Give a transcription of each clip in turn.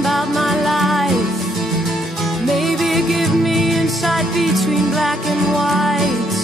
about my life. Maybe give me insight between black and white.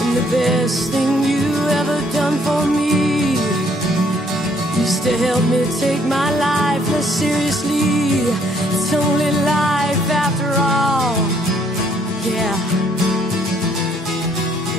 And the best thing you ever done for me is to help me take my life less seriously. It's only life after all. Yeah.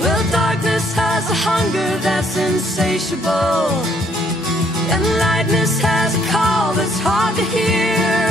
Well, darkness has a hunger that's insatiable. And lightness has a call that's hard to hear.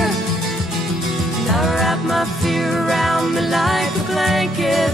And I wrap my fear around me like a blanket.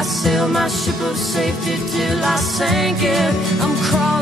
I sail my ship of safety till I sank it. I'm crawling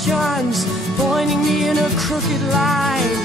questions, pointing me in a crooked line.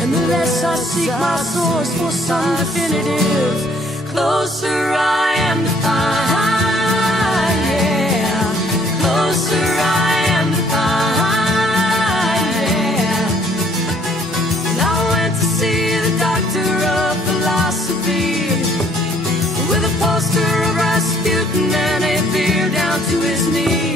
And the less I seek my source for some definitive,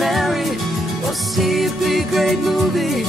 marry or see a big great movie.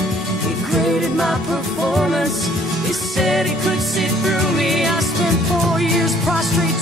He graded my performance. He said he could see through me. I spent four years prostrate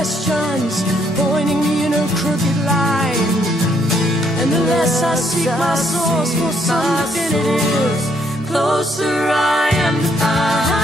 questions, pointing me in a crooked line. And the less I seek my source for some definitive, closer I am to.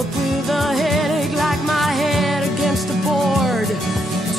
Up with a headache like my head against a board.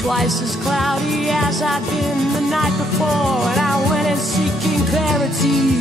Twice as cloudy as I'd been the night before. And I went in seeking clarity.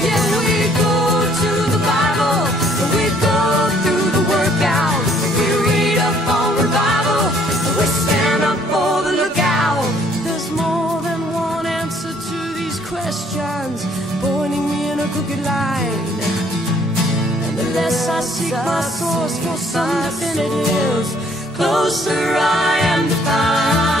Less I seek my source for some definitive, closer I am to find.